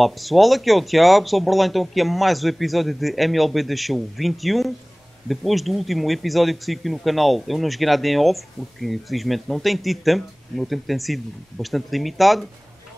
Olá pessoal, aqui é o Tiago, sou por lá então aqui é mais um episódio de MLB The Show 21 Depois do último episódio que saiu aqui no canal eu não joguei nada em off porque infelizmente não tenho tido tempo. O meu tempo tem sido bastante limitado.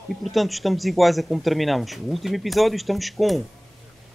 E portanto estamos iguais a como terminamos. O último episódio Estamos com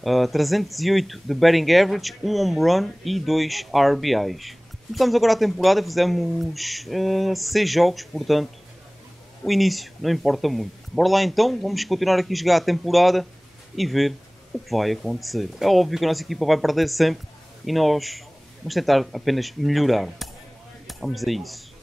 uh, 308 de batting average, 1 home run e 2 RBIs Começamos agora a temporada, fizemos 6 uh, jogos, portanto o início não importa muito. Bora lá então, vamos continuar aqui a jogar a temporada e ver o que vai acontecer. É óbvio que a nossa equipa vai perder sempre e nós vamos tentar apenas melhorar. Vamos a isso.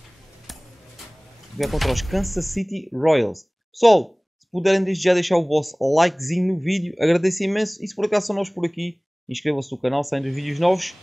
Jogar contra os Kansas City Royals. Pessoal, se puderem desde já deixar o vosso likezinho no vídeo, agradeço imenso. E se por acaso são nós por aqui, inscrevam-se no canal, saindo vídeos novos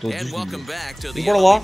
todos os dias. E bora lá,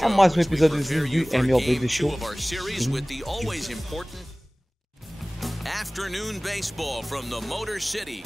há mais um episódio de MLB The Show. Afternoon baseball from the Motor City.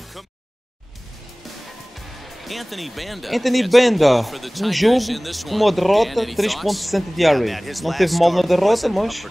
Anthony Benda, um jogo, uma derrota, 3.60 de ERA. Não teve mal na derrota, mas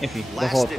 enfim, derrota.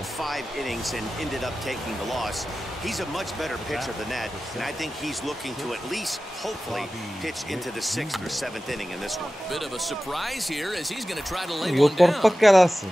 He's a much better pitcher than that, and I think he's looking to at least, hopefully, pitch into the sixth or seventh inning in this one. Bit of a surprise here as he's going to try to lay one down. para caraça.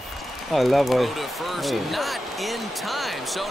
Olha lá vai.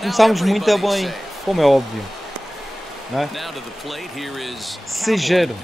Começamos muito bem, como é óbvio. Né? Sigero.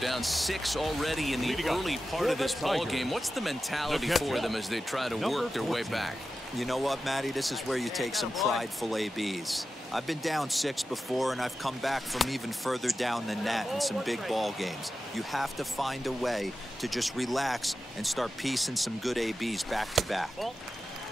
down six already in the early part of this ball game. What's the mentality for them as they try to work their way back? You know what, Matty? This is where you take some prideful ABs. I've been down six before, and I've come back from even further down than that in some big ball games. You have to find a way to just relax and start piecing some good ABs back to back.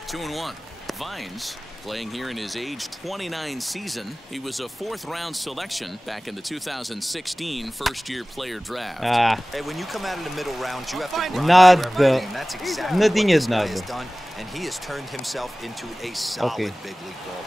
Two and one. Vines playing here in his age 29 season. He was a fourth round selection back in the 2016 first year player draft. Ah. Hey, when you come out in the middle round, you have to nada. That's exactly Nadinha de nada. Done, and he has turned himself into a solid okay. big league ball.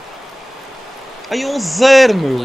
Aí um zero, meu.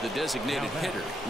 The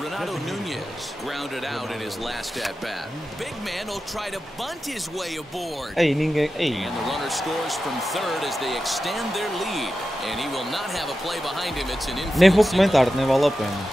Renato Nunez, grounded out in his last at bat. Big man will try to bunt his way aboard. Ei, ninguém, ei. And the runner scores from third as they extend their lead, and he will not have a play behind him. It's an infield Nem vou comentar, nem vale a pena.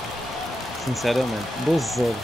Sinceramente, 12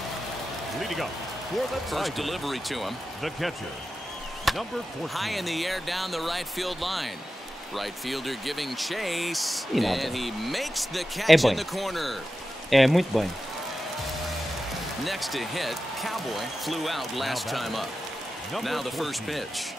First delivery to him. The catcher, number 14. High in the air down the right field line. Right fielder giving chase. E nada. And he makes the catch é bem. in the corner. É muito bem. Next to hit, Cowboy flew out last time up. Now the first pitch.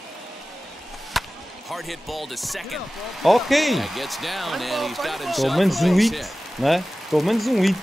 Hard hit ball to second. Ok. Gets down and he's got Pelo menos um hit, né? Pelo menos um hit.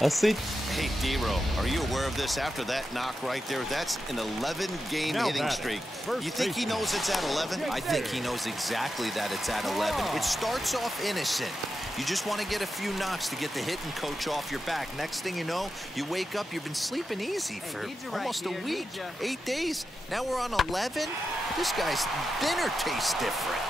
Aceito. Hey, Dero, are you aware of this after that knock right there? That's an 11-game hitting streak. You think he knows it's at 11? I think he knows exactly that it's at 11. It starts off innocent. You just want to get a few knocks to get the hitting coach off your back. Next thing you know, you wake up, you've been sleeping easy for almost a week, eight days. Now we're on 11. This guy's dinner tastes different.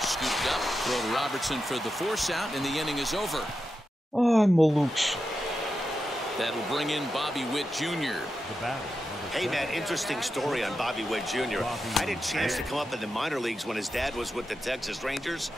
Scooped up, throw to Robertson for the force out, and the inning is over. Oh, malucos. That'll bring in Bobby Witt Jr. Hey, man, interesting story on Bobby Witt Jr. I had a chance to come up in the minor leagues when his dad was with the Texas Rangers.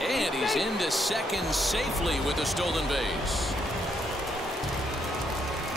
and he's into second safely with a stolen base.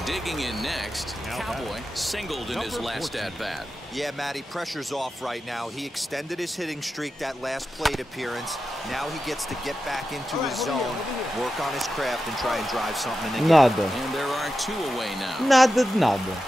Digging in next, Cowboy singled in his last at-bat. Yeah, Matty, pressure's off right now. He extended his hitting streak that last plate appearance. Now he gets to get back into his zone, work on his craft, and try and drive something in Nada. And there are two away now. Nada de nada.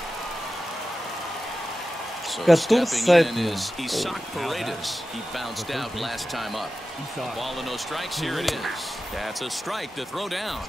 So 14 in is Isaac Paredes. He bounced out last time up. A ball and no strikes. Here it is. That's a strike to throw down.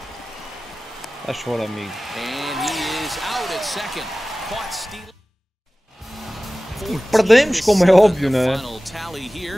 That's what I mean. And he is out at second. Caught stealing. Perdemos, como é óbvio, né?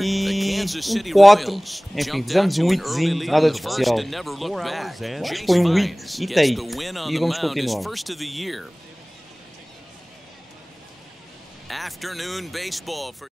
E um 4, enfim, fizemos um hitzinho, nada de especial. Acho que foi um hit e take. E vamos continuar. Afternoon baseball for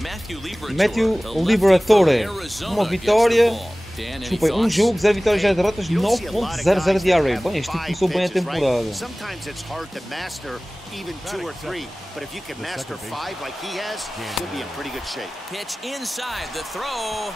Matthew Liberatore, uma vitória Desculpa, um jogo, 0 vitórias, 0 derrotas, 9.00 de ERA. Bem, este tipo começou bem a temporada. even two or three. But if you can master five like he has, you'll be in pretty good shape. Pitch inside the throw.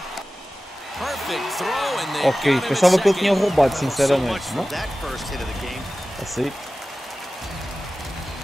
Perfect throw, and they Ok, pensava que ele tinha roubado, sinceramente. Não? that first hit of the game. Aceito.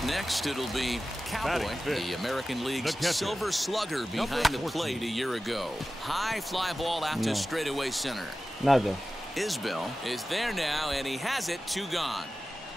Next, it'll be Cowboy, the American League's The silver slugger behind the plate a year ago. High fly ball out No. to straightaway center. Nada. Isbel is there now, and he has it, two gone.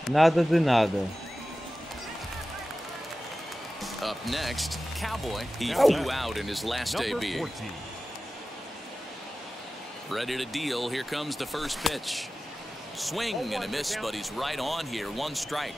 Nada de nada. Up next, Cowboy. He Oh. flew out in his last Number debut. 14. Ready to deal. Here comes the first pitch. Swing and a miss, but he's right on here. One strike.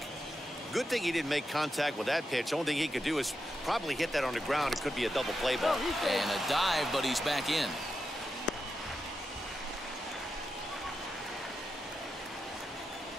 Good thing he didn't make contact with that pitch. Only thing he could do is probably hit that on the ground. It could be a double play ball. And a dive, but he's back in.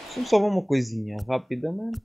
Deixa-me só ver uma coisinha rapidamente.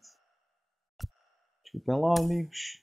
Desculpem lá, amigos.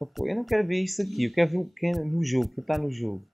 Oh, eu não quero ver isso aqui, eu quero ver o que é no jogo, o que está no jogo.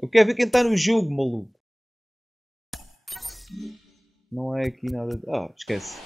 Eu quero ver quem está no jogo, maluco. Não é aqui nada. Ah, esquece.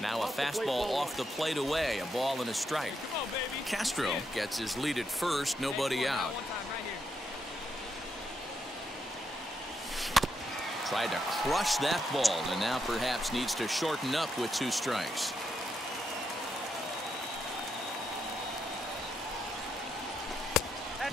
Now a fastball off the plate away, a ball and a strike. Castro gets his lead at first, nobody out. Tried to crush that ball and now perhaps needs to shorten up with two strikes.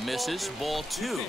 Misses ball two.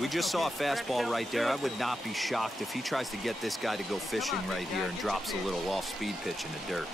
We just saw a fastball right there. I would not be shocked if he tries to get this guy to go fishing right here and drops a little off-speed pitch in the dirt.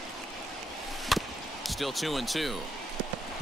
Still two and two.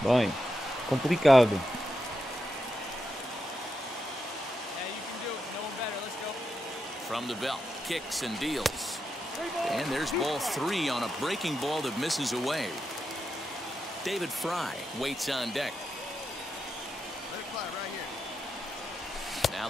Bem, complicado. From the belt, kicks and deals. And there's ball three on a breaking ball that misses away. David Fry waits on deck.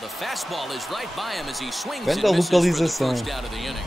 The fastball is right by him as he swings and Grande the localização. first out of the inning.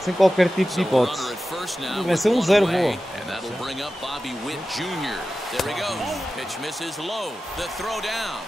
Sem qualquer tipo de So a runner hipótese. at Vai ser um one zero away, boa. and that'll bring up Bobby Witt Jr. There he goes. Pitch misses low. The throw down.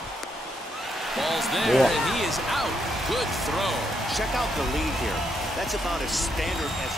Ball's there, Boa. and he is out. Good throw. Check out the lead here. That's about as standard as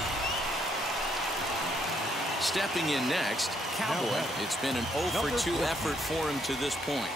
Stepping in next, Cowboy. It's been an 0 for 2 effort for him to this point.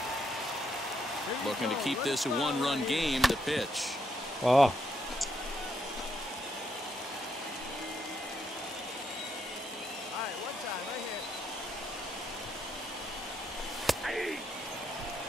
Looking to keep this a one-run game, the pitch. Ah.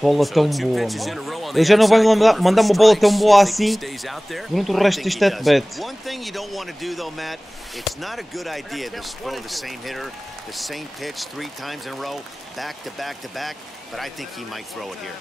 Bola tão boa, pitches in a mano. row Ele já não vai mandar, corner mandar for uma bola tão boa You think he assim stays out there? durante o I resto deste he at-bat. One thing you don't want to do, though, Matt, it's not a good idea to throw the same hitter, the same pitch three times in a row, back to back to back, but I think he might throw it here.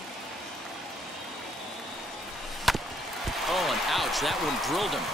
Oh, and ouch, that one drilled him.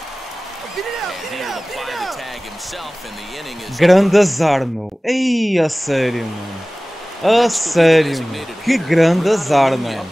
Grande azar, meu. Ei, a sério, mano. A sério, mano. Que grande azar, mano.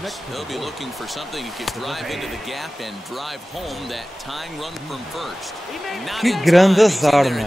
Que grande azar, mano.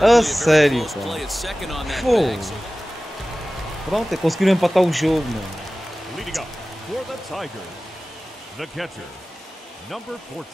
A sério, mano. Pô. Pronto, conseguiram empatar o jogo, mano. The catcher, number 14.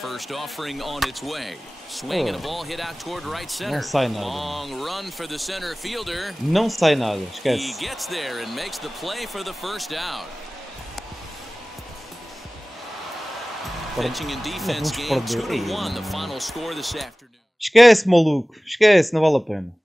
First offering on its way. Swing and a Oh. ball hit out toward right center. sai nada. Long run for the center fielder. Não sai nada, He esquece. gets there and makes the play for the first out. Pitching and Não defense game 2 perder. Ei, to 1, the final score this afternoon. Esquece, maluco. Esquece, não vale a pena.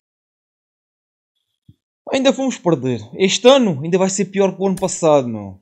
Ainda vamos perder. Este ano ainda vai ser pior que o ano passado, meu.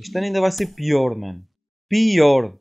Este ano ainda vai ser pior, mano. Pior.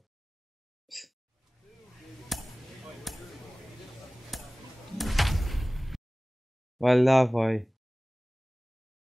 Vai lá, vai.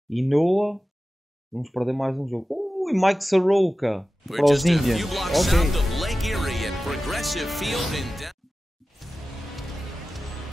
E Noah. Vamos perder mais um jogo. Ui, Mike Soroka. Para os Indians. Ok.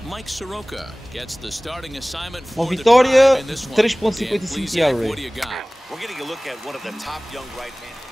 Mike Soroka gets the starting assignment for Uma the vitória, in this one. 3.55 ERA. What do you got? We're getting a look at one of the top young right-handed.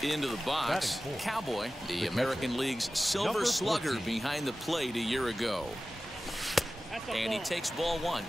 Into the box, Cowboy, the The American League's silver slugger behind the plate a year ago. And he takes ball one.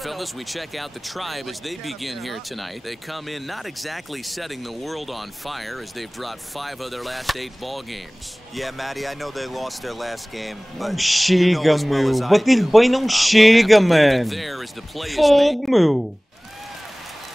Fellas, we check out the tribe as they begin here tonight. They come in not exactly setting the world on fire as they've dropped five of their last eight ball games. Yeah, Matty, I know they lost their last game, Não but chega, meu. Bati-lhe bem, não ah, chega, man. There as the play is made. Fogo, meu.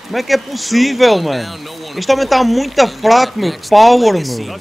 Como é que é possível, mano? Este homem está muito fraco, meu. Power, meu.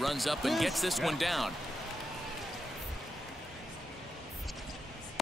Runs up and gets this one down.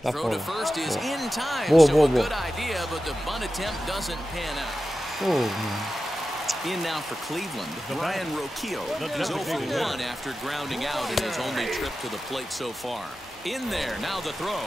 Tá Throw to first is in time, Boa, so boa, a boa. good idea, but the bunt attempt doesn't pan out. Fogo, meu. In now for Cleveland, Ryan Rocchio The is 0 for 1 after grounding out in his only trip to the plate so far. In there, now the throw.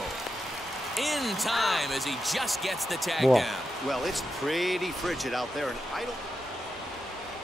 In time as he just gets the tag Boa. down. Well, it's pretty frigid out there, and I don't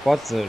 4-0.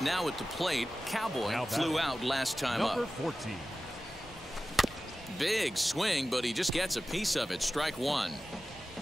Now at the plate, Cowboy Now flew out last time Number up. 14. Big swing, but he just gets a piece of it. Strike one.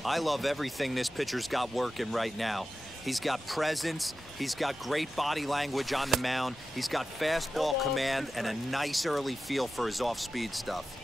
I love everything this pitcher's got working right now. He's got presence, he's got great body language on the mound, he's got fastball command and a nice early feel for his off-speed stuff.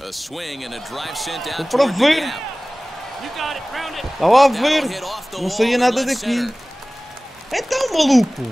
A swing and a drive sent out Tô the ver. gap. Estava a That'll ver. hit off the Não wall saía nada daqui. center. Então, maluco.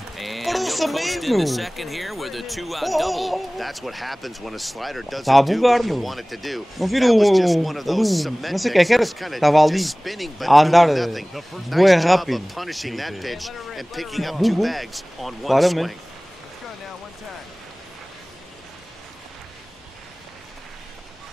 And Parou-se a he'll coast meio, into meu. second here with a two-out double. Oh, That's what happens when a slider doesn't Tá a do bugar, what you want it to do. Não That viram was just o- one of o- não sei o que é que era, mixers, estava ali just spinning, but a andar, doing bué rápido. of punishing that pitch and picking up two Bubu. bags on one Claramente. swing.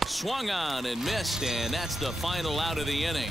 Swung on and missed, and that's the final out of the inning.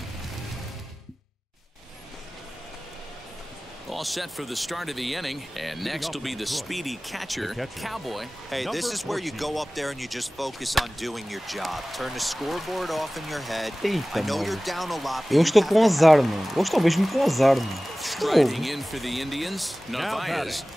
All set for the start of the inning, and next will be the speedy catcher. Cowboy. Hey, this is where you 14. go up there and you just focus on doing your job. Turn the scoreboard off in your head. I know you're down a lot. Eu estou com azar, mano. Eu estou mesmo com azar, mano. Striding in for the Indians,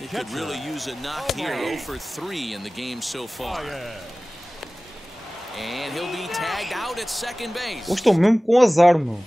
He could really use a knock here, 0 for 3 in the game so far. And he'll be tagged out at second base. Eu estou mesmo com azar, mano.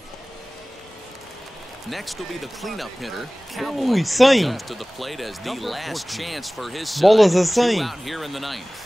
Next will be the cleanup hitter, Cowboy. Ui, 100. To the plate as the Number last 14. chance for his side. Bolas a Two 100. out here in the ninth.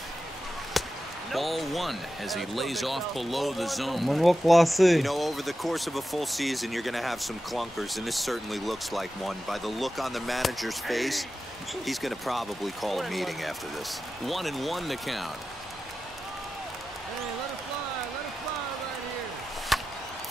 Ball one as he lays off below the zone. Manuel Clase. You know, over the course of a full season, you're going to have some clunkers, and this certainly looks like one. By the look on the manager's face, he's going to probably call a meeting after this. One and one the count.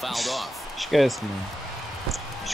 Fouled off. Esquece, mano.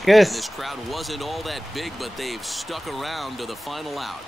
And this crowd wasn't all that big, but they've stuck around to the final out.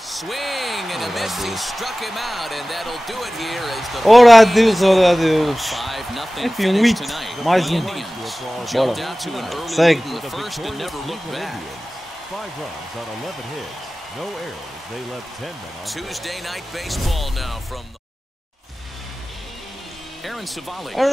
Swing and a miss. He struck him out, and that'll do it here as the Ora adeus, ora adeus. Five nothing Enfim, finish hit. tonight. Mais um. Indians Bora. jumped out to an early Segue. the The first and never looked back. Five runs on 11 hits. No errors. They left 10 men on. Tuesday night baseball now from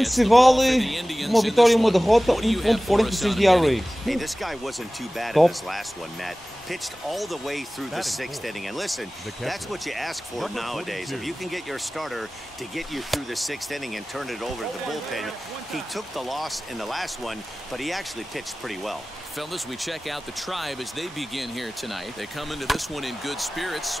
Civale, Indians uma vitória e uma derrota, What do you have for us 1.46 de ERA. Hey, this guy wasn't too bad Top. in this last one, Matt. Pitched all the way through the sixth inning. And listen, that's what you ask for nowadays. If you can get your starter to get you through the sixth inning and turn it over to the bullpen, he took the loss in the last one, but he actually pitched pretty well. Fellas, we check out the tribe as they begin here tonight. They come into this one in good spirits,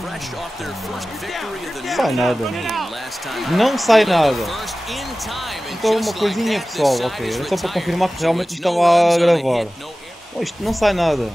fresh off their first victory of the new Sai nada. last time. Não sai nada. the first in time, and Então uma coisinha, pessoal, ok, side era só para confirmar que realmente it's estava a runs gravar. hit, no error. Oh, isto não sai nada.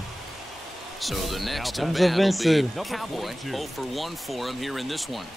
So the next to Vamos a will vencer. Cowboy 0 for 1 for him here in this one.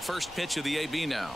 First pitch of the AB now.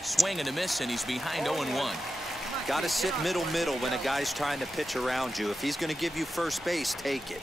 Swing and a miss, and he's behind 0 and 1. Got to sit middle middle when a guy's trying to pitch around you. If he's going to give you first base, take it.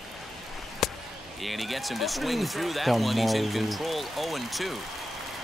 And he gets him to swing through that Come one. He's in control 0 and 2.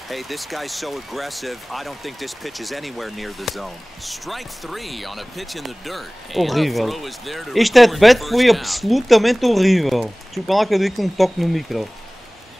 Hey, this guy's so aggressive. I don't think this pitch is anywhere near the zone. Strike three on a pitch in the dirt. And Horrível. the throw is there to Este at-bat first foi down. absolutamente horrível. Desculpa lá que eu dei com um toque no micro.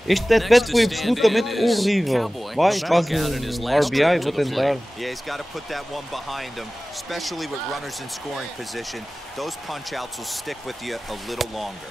Este at-bat Next to foi stand absolutamente in horrível. Vai, Struck faz out in his um RBI, trip vou to tentar. Yeah, he's got to put that one behind him, especially with runners in scoring position. Those punch outs will stick with you a little longer.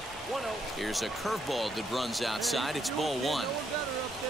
Here's a curveball that runs outside. It's ball one.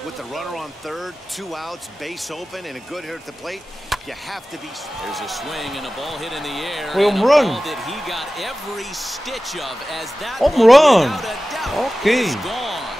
with the runner on third, two outs, base open, and a good hit at the plate, you have to be. There's a swing and a ball hit in the air. Foi and home run. ball that he got every stitch of as that Home run. without a doubt, Ok.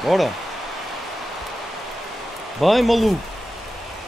Bora. Bem, maluco.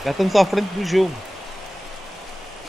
Já estamos à frente do jogo.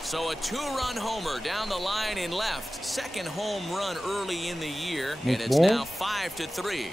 So a two-run homer down the line in left. Second home run early in the year, and Muito it's bom. now five to three.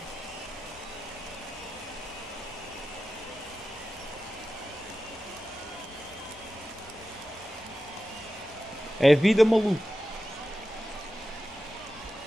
É vida, maluco.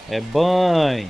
É bem.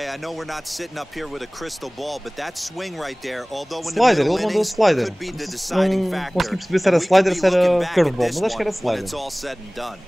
Hey, I know we're not sitting up here with a crystal ball, but that swing right there, although in Slider, the middle ele mandou innings, slider. could be the Não deciding factor. consegui perceber se era We could slider, be se era looking back at curveball, this mas acho que era one when it's slider. all said and done.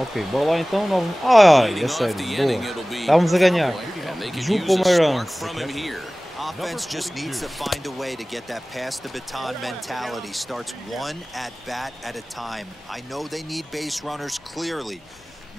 Ok, bora lá então. Nove... Ai, Leading é off sério. the Boa. it'll be Estávamos a ganhar. Cowboy, and they could Junto com o a spark Maranhão. from him here. Offense just needs to find a way to get that pass the baton mentality. Starts one at bat at a time. I know they need base runners clearly.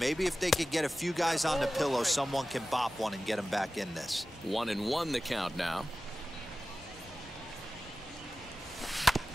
Maybe if they could get a few guys on the pillow, someone can bop one and get them back in this. One and one the count now.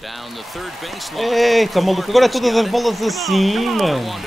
Down the third baseline. Eita, maluco. Agora é todas as bolas assim, On mano.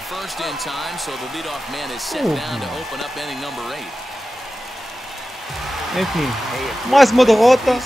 Enfim, mais uma derrota,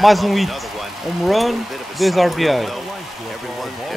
mais um hit, um run, dois RBI.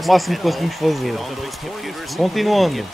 O máximo que conseguimos fazer. Continuando.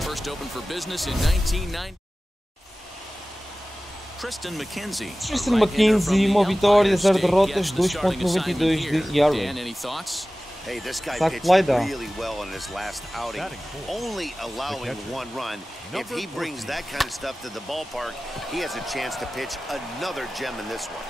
First open for business in 1990. Tristan McKenzie, Tristan McKenzie, uma vitória, zero derrotas, 2.92 de ERA. Dan, any thoughts? Hey, this guy Sac pitched fly down. really well in his last outing, only allowing one run. If number he brings that kind of stuff to the ballpark, he has a chance to pitch another gem in this one.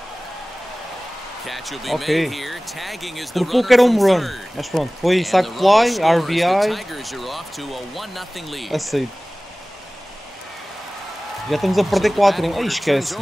Catch will be Ok. made here. Tagging is the Por pouco runner era from um home run. third. Mas pronto, foi And sac fly, runner scores. The RBI. Tigers are off to a 1-0 lead. Aceito. Já estamos a perder 4-1. Ai, esquece.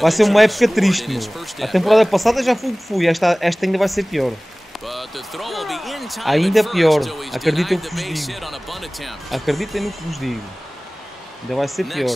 Vai ser uma época triste, meu. A temporada passada já foi o que fui. Esta, esta ainda vai ser pior. Ainda pior. Acreditem no que vos digo. Acreditem no que vos digo. Ainda vai ser pior.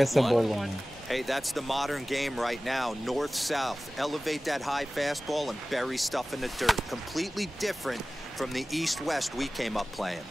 Essa bola, mano. Hey, that's the modern game right now. North south. Elevate that high fastball and bury stuff in the dirt. Completely different from the east west we came up playing.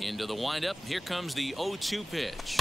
Into the windup, here comes the 0-2 pitch.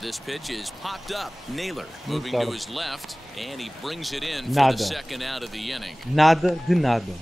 This pitch is popped up. Naylor moving to his left, and he brings it in for Nada. the second out of the inning. Nada de nada.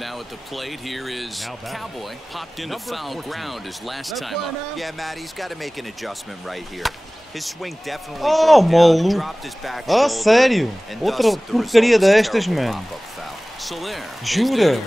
Now at the plate, here is. Cowboy. Popped into Number foul 14. ground his last time up. Yeah, Matt, he's got to make an adjustment right here. His swing definitely Oh, maluco. dropped his back Ah, sério? Outra porcaria destas, terrible man. pop-up foul. Soler. is Jura?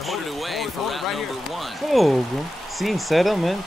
Fogo. Sinceramente.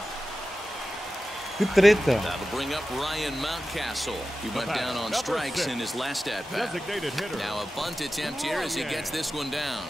Que treta. That'll bring up Ryan Mountcastle. He went down on strikes in his last at bat. Now a bunt attempt here as he gets this one down.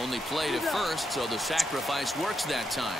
Only played at first, so the sacrifice works that time.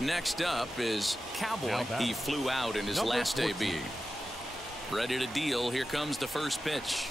Next up is Cowboy. He flew out in his Number last 14. AB. Ready to deal. Here comes the first pitch.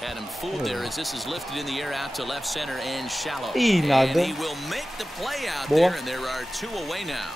Had him fooled hmm. there as this is lifted in the air out to left center and shallow. Ih, and he will make the play out Boa. there, and there are two away now.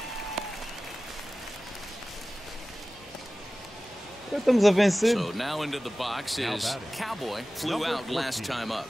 Já estamos a vencer. So now into the box is. Cowboy. Flew Number out last 14. time up.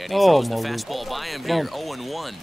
And he Oh, throws the maluco. fastball by him here, Pronto. 0-1.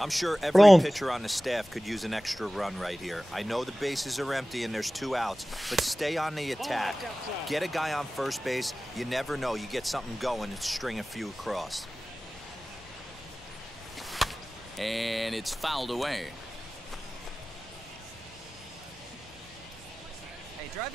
I'm sure every Pronto. pitcher on the staff could use an extra run right here. I know the bases are empty and there's two outs, but stay on the attack. Get a guy on first base. You never know. You get something going and string a few across. And it's fouled away.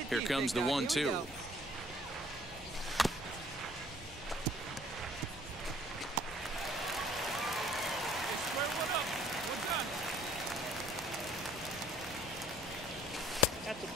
Here comes the one-two.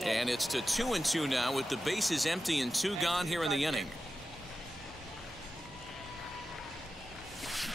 And it's to two and two now with the bases empty and two gone here in the inning.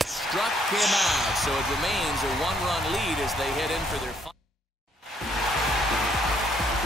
Struck him out, so it remains a one-run lead as they head in for their final.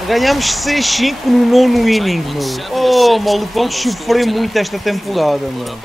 Ganhamos 6-5 no nono inning, meu. Oh, maluco, vamos sofrer muito esta temporada, meu.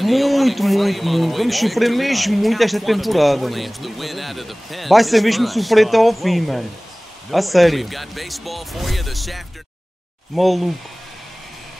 Muito, muito, muito. Vamos sofrer mesmo muito esta temporada, meu. Vai ser mesmo sofrer até ao fim, mano. A sério. Maluco.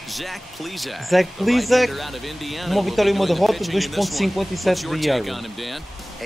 Zach Plizak, uma vitória e uma derrota, 2.57 de ERA.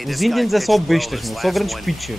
Os Indians é só bestas, meu, só grandes pitchers.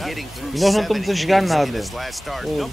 E nós não estamos a jogar nada. Oh.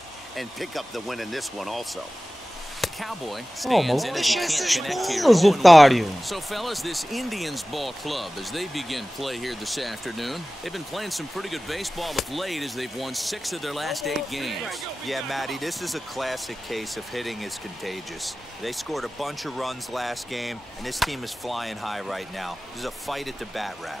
Cowboy Oh, maluco, deixa essas bolas, otário. So, fellas, this Indians ball club, as they begin play here this afternoon, they've been playing some pretty good baseball of late as they've won six of their last eight games. Yeah, Matty, this is a classic case of hitting is contagious. They scored a bunch of runs last game, and this team is flying high right now. There's a fight at the bat rack.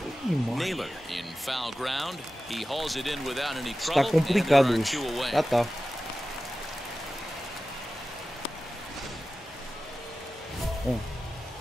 Naylor in foul ground. He hauls it in without any Está trouble. and there complicado are hoje. two away. Já tá.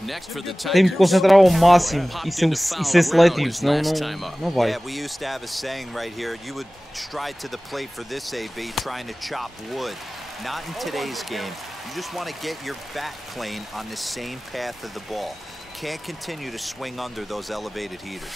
Next for the Tem de concentrar ao máximo e ser, um e ser seletivo, senão não, não vai. Yeah, we used to have a saying right here, you would stride to the plate for this AB trying to chop wood. Not in today's game. You just want to get your bat plane on the same path of the ball. Can't continue to swing under those elevated heaters.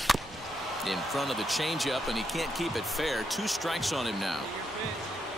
in front of the changeup, and he can't keep it fair. Two strikes on him now.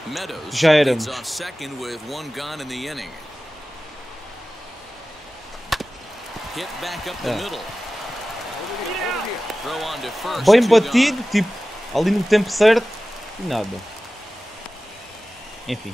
Meadows Já éramos. off second with one gone in the inning. É. middle. Throw on to first. Bem batido, tipo, ali no tempo certo e nada. Enfim.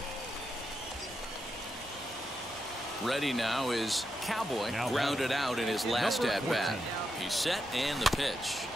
Ready now is Cowboy grounded out in his last at bat. 14. He's set and the pitch.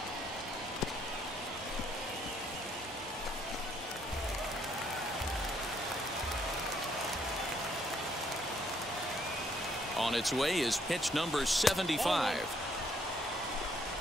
Its way is pitch number 75.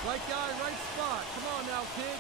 Right guy, right spot. Come on now, kid.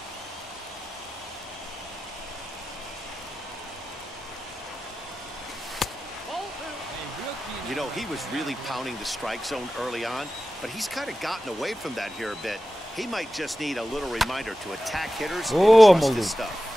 You know, he was really pounding the strike zone early on, but he's kind of gotten away from that here a bit. He might just need a little reminder to attack hitters Oh, and trust his stuff.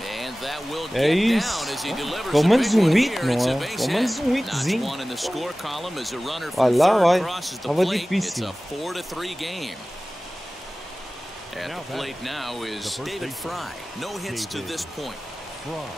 And that will É isso. down as he delivers Pelo a menos big um hit, here. não It's a é? base Pelo menos hit. um hitzinho. one in the score column as a runner from lá, third vai. crosses the Tava plate. It's difícil. a four to three game. At the plate now is David Fry. No hits to this point. A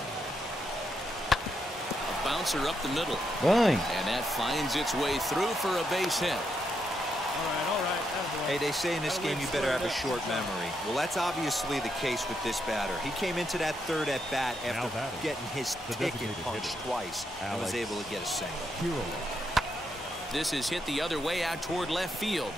bouncer up the middle, Bem, and that finds its way through for a base hit. All right, all right. attaboy. Hey, they say in this game you better have a short memory. Well, that's obviously the case with this batter. He came into that third at bat after getting his the ticket punched twice and was able to get a single. Kirilloff. This is hit the other way out toward left field.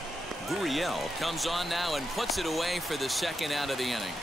Gurriel comes on now and puts it away for the second out of the inning.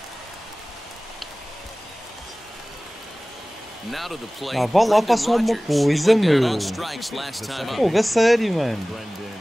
Now to the plate. Ah, vá lá, Brendan faça uma coisa, meu. on strikes last time up. pô, a sério, mano. Brendan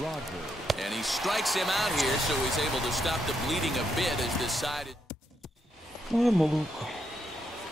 Rodgers. And he strikes him out here, so he's able to stop the bleeding a bit as this side. is-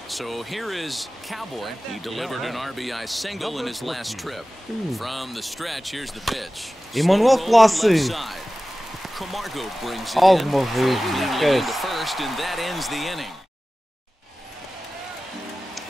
So here is Cowboy. He delivered an RBI single in his last trip. From the stretch, here's the pitch. Emmanuel Slow roller Clase. left side. Camargo brings it Alguma in. vez, Cleanly first, and that ends the inning.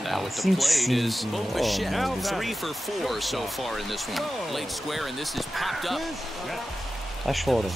Now at the plate is cinco. Bo Oh, Bichette. Three for four so far in this one. Late square, and this is popped up. Estás fora.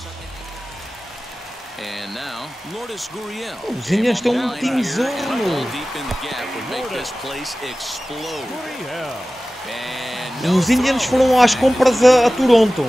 And now, Lourdes Gurriel. os Indians Came on estão um the line here, timezão, and a meu. ball deep in the gap would make this place explode. Gurriel. And no Os Indians throw. foram às compras a, a Toronto.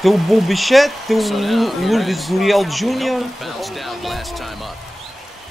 Tem o Bo Bichette, tem o So now, Lu- here Lourdes is Gurriel Cowboy. Jr. Bounced out last time up.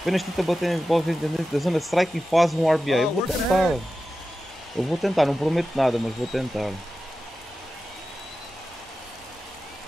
Apenas tenta bater em bola dentro da zona de strike e faz um RBI. Eu vou tentar. Eu vou tentar, não prometo nada, mas vou tentar. All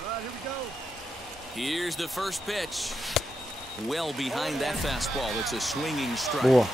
right, here we go. Here's the first pitch. Well behind that fastball. It's a swinging strike. Boa.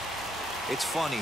It's funny.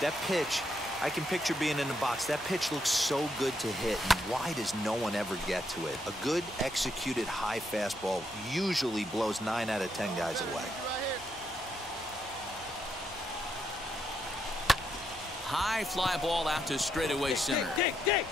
That pitch, I can picture being in the box. That pitch looks so good to hit. And why does no one ever get to it? A good executed high fastball usually blows 9 out of 10 guys away. high fly ball out to straightaway center. Dig, dig.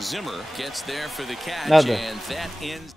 Zimmer gets there for the catch, Nada. and that ends.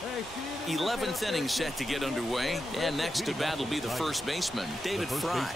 Hey, see you 11th inning set to get underway, and next to bat will be the first baseman, David Fry.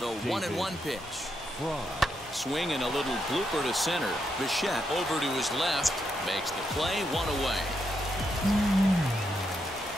The one and one pitch. Swing and a little blooper to center. Bichette over to his left. Makes the play one away.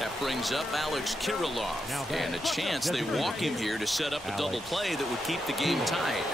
That brings up Alex Kirilloff. And a chance they walk him here to set up a double play that would keep the game tied.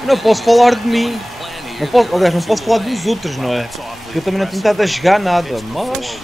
Eu não posso falar de mim. Não posso, aliás, não posso falar dos outros, não é? Porque eu também não tenho estado a jogar nada, mas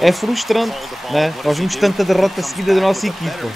é frustrante, né? Nós vimos tanta derrota seguida da nossa equipa.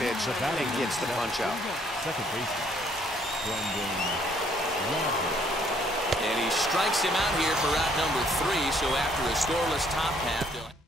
Strikes him out here for out number three. So after a scoreless top half,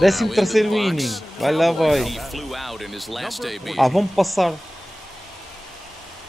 they'll 13 terceiro inning, vai lá vai. He flew out in his last debut. Ah, vamos passar.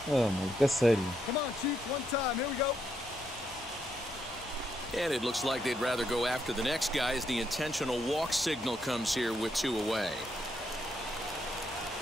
Ah, mano, que sério. Come on, Chief, one time. Here we go. And it looks like they'd rather go after the next guy as the intentional walk signal comes here with two away.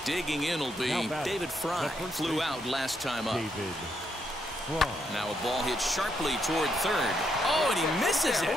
Digging in will be David Fry. Flew out last time up. David Fry. Now a ball hit sharply toward third. Oh, and he misses it.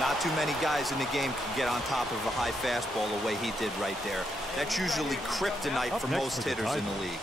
Hold it there. Not too many guys in the game can get on top of a high fastball the way he did right there. That's usually kryptonite for most for hitters in the league.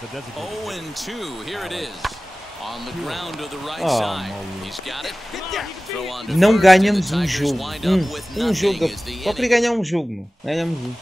The designated 0 hitter. and 2. Here it is. On the ground to the right Oh, side. maluco. He's got it. Throw on to Não ganhamos um jogo. Um, um jogo. as Só queria ganhar um jogo, meu. Ganhamos um.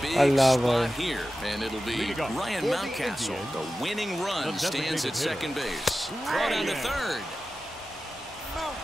Big Vai lá, spot here, and it'll be Ryan Mountcastle. The winning run stands at second base. Throw down to third.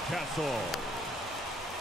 Castle.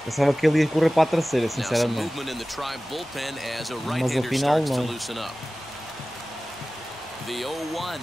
Pensava que ele ia correr para a terceira, Now some sinceramente. movement in the Tribe bullpen as a Mas right-hander afinal, starts to não. loosen up. The 0-1.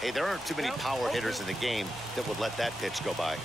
Hey, there aren't too many power hitters in the game that would let that pitch go by.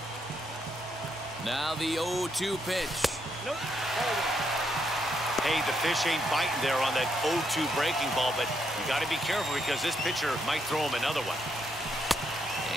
Now the 0-2 pitch. Hey, the fish ain't biting there on that 0-2 breaking ball, but you got to be careful because this pitcher might throw him another one. And the slider runs away from him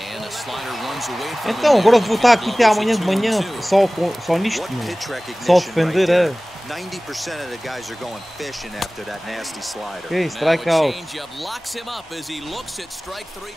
Então, there, agora looking vou estar for aqui até levels amanhã of de two and manhã, two. só, com- só nisto, What meu. pitch recognition Só right defender, there. é. 90% of the guys are going fishing after that nasty slider. Ok, Now a strikeout. changeup locks him up as he looks at strike three.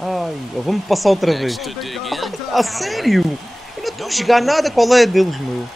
Ai, vamos passar outra vez. Next to dig in. A sério? Eu não estou a jogar nada, qual é a deles, meu?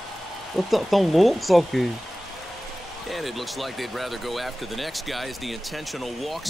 Estão loucos ou quê?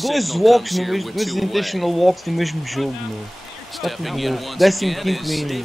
Dois walks, no mesmo, dois intentional walks no mesmo jogo, meu. Está tudo louco. 15 inning.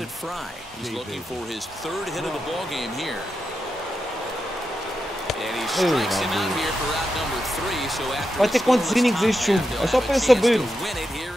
Vai ter quantos innings este jogo? É só para saber.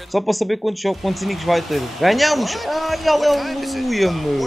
Só para saber quantos, quantos innings vai ter. Ganhamos! Ai, aleluia, meu!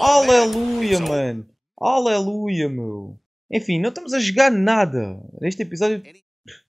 Aleluia, mano! Aleluia, meu! Enfim, não estamos a jogar nada. Neste episódio.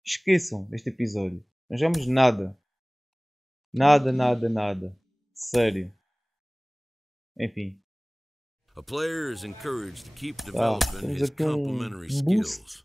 Esqueçam deste episódio. Não jogamos nada. Nada, nada, nada. Sério. Enfim. A player is encouraged to keep Ah, developing his complementary skills.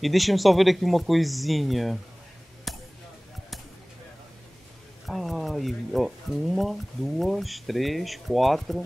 E deixa-me só ver aqui uma coisinha. Ai, ó, uma, duas, três, quatro,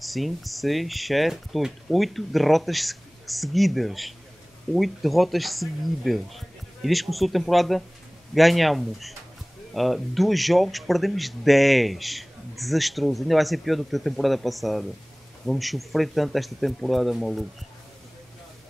cinco, seis, sete, oito. Oito derrotas se- seguidas. Oito derrotas seguidas. E desde que começou a temporada ganhamos dois jogos, perdemos 10. Desastroso. Ainda vai ser pior do que a temporada passada. Vamos sofrer tanto esta temporada, malucos.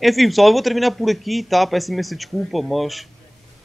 Enfim, pessoal, eu vou terminar por aqui, tá? Peço imensa desculpa, mas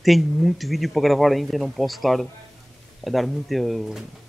tenho muito vídeo para gravar ainda, não posso estar a dar muita,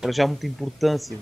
para já muita importância.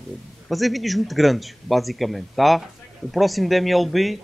Fazer vídeos muito grandes, basicamente, tá? O próximo da MLB,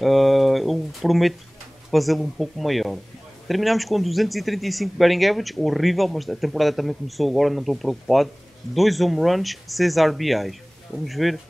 ah, eu prometo fazê-lo um pouco maior. Terminamos com 235 batting average, horrível, mas a temporada também começou agora, não estou preocupado. 2 home runs, 6 RBIs. Vamos ver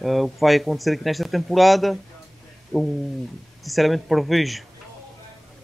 ah, o que vai acontecer aqui nesta temporada. Eu sinceramente prevejo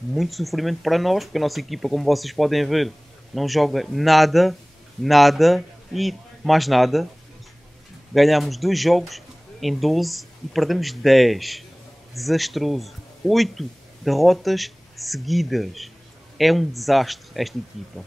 muito sofrimento para nós, porque a nossa equipa, como vocês podem ver, não joga nada, nada e mais nada. Ganhamos dois jogos em 12 e perdemos 10. Desastroso. 8 derrotas seguidas. É um desastre esta equipa.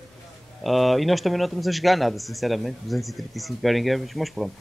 Uh, e nós também não estamos a jogar nada, sinceramente. 235 batting average, mas pronto.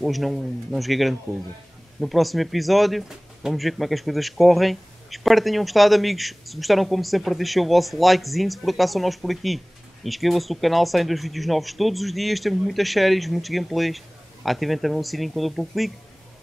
Hoje não, não joguei grande coisa. No próximo episódio, vamos ver como é que as coisas correm. Espero que tenham gostado, amigos. Se gostaram, como sempre, deixem o vosso likezinho. Se por acaso são nós por aqui, inscrevam-se no canal. Saem dois vídeos novos todos os dias. Temos muitas séries, muitos gameplays. Ativem também o sininho com duplo clique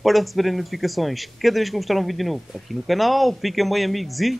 para receberem notificações cada vez que mostrar um vídeo novo aqui no canal. Fiquem bem, amigos, e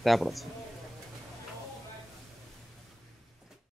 até à próxima.